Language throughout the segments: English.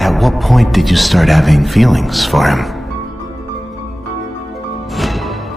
At what point did you start having feelings for him?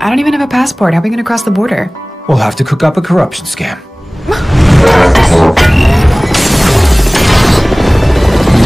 I don't even have a passport. How are we gonna cross the border? We'll have to cook up a corruption scam.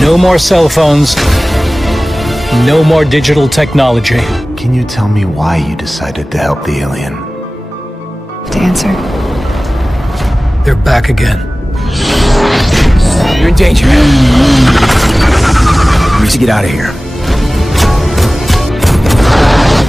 No more cell phones. No more digital technology. Can you tell me why you decided to help the alien? To answer. They're back again. You're in danger. We need to get out of here.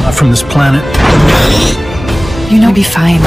Not from this planet. You know, I'll be fine.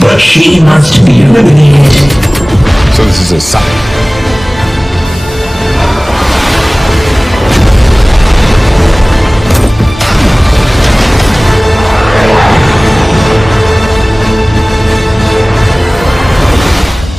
But she must be eliminated. So this is a sign.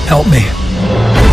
Help me.